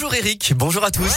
Bonjour Eric, bonjour à tous.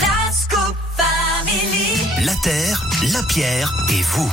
La Scoop Family. La terre, la pierre et vous.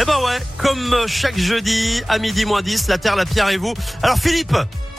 Eh ben ouais, comme chaque jeudi à midi moins 10, la terre, la pierre et vous. Alors Philippe,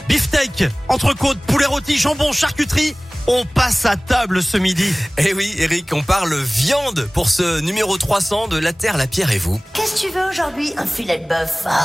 beefsteak, entrecôte, poulet rôti, jambon, charcuterie. On passe à table ce midi. Eh oui Eric, on parle viande pour ce numéro 300 de La Terre, la Pierre et vous. Qu'est-ce que tu veux aujourd'hui Un filet de bœuf.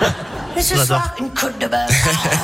Ah. Et ce J'adore. soir, une côte de bœuf.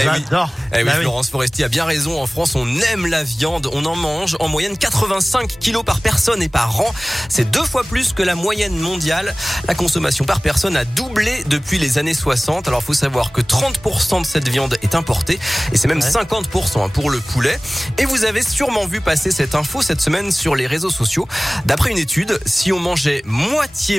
Eh oui. Eh oui, Bah oui. Florence Foresti a bien raison. En France, on aime la viande. On en mange en moyenne 85 kilos par personne et par an. C'est deux fois plus que la moyenne mondiale. La consommation par personne a doublé depuis les années 60. Alors, il faut savoir que 30% de cette viande est importée et c'est même Ouais. 50% hein, pour le poulet. Et vous avez sûrement vu passer cette info cette semaine sur les réseaux sociaux. D'après une étude, si on mangeait moitié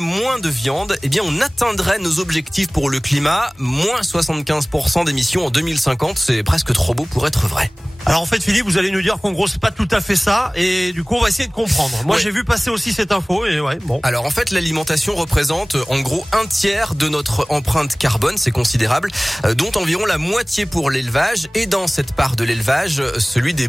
moins de viande, eh bien, on atteindrait nos objectifs pour le climat. Moins 75% d'émissions en 2050. C'est presque trop beau pour être vrai. Alors en fait Philippe, vous allez nous dire qu'en gros c'est pas tout à fait ça et du coup on va essayer de comprendre. Moi Ouais. j'ai vu passer aussi cette info et ouais bon. Alors en fait, l'alimentation représente euh, en gros un tiers de notre empreinte carbone, c'est considérable, euh, dont environ la moitié pour l'élevage. Et dans cette part de l'élevage, euh, celui des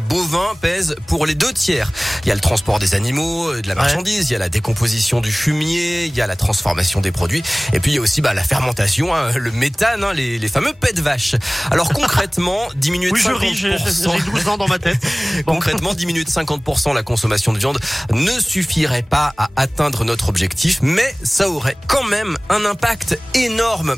bovins pèse pour les deux tiers. Il y a le transport des animaux, de la marchandise, il y a la décomposition du fumier, il y a la transformation des produits, et puis il y a aussi bah, la fermentation, hein, le méthane, hein, les, les fameux pets de vache. Alors concrètement, diminuer de Oui je ris, j'ai 50%. J'ai 12 ans dans ma tête. Bon. Concrètement, diminuer de 50% la consommation de viande ne suffirait pas à atteindre notre objectif, mais ça aurait quand même un impact énorme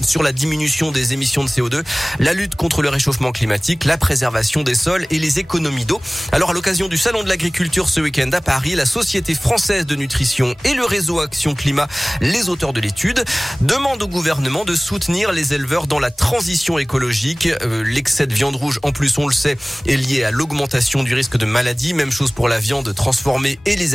sur la diminution des émissions de CO2, la lutte contre le réchauffement climatique, la préservation des sols et les économies d'eau. Alors à l'occasion du Salon de l'agriculture ce week-end à Paris, la Société française de nutrition et le réseau Action Climat, les auteurs de l'étude, demandent au gouvernement de soutenir les éleveurs dans la transition écologique. Euh, L'excès de viande rouge, en plus on le sait, est lié à l'augmentation du risque de maladie. Même chose pour la viande transformée et les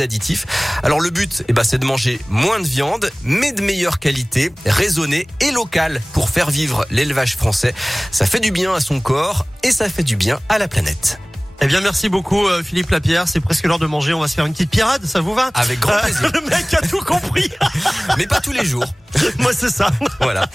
additifs. Alors le but, eh ben, c'est de manger moins de viande, mais de meilleure qualité, raisonnée et locale pour faire vivre l'élevage français. Ça fait du bien à son corps et ça fait du bien à la planète. Eh bien merci beaucoup euh, Philippe Lapierre, c'est presque l'heure de manger, on va se faire une petite pirade, ça vous va? Avec grand Euh, plaisir. Le mec a tout compris. Mais pas tous les jours. Moi c'est ça. Voilà.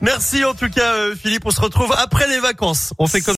Merci en tout cas euh, Philippe, on se retrouve après les vacances. On fait comme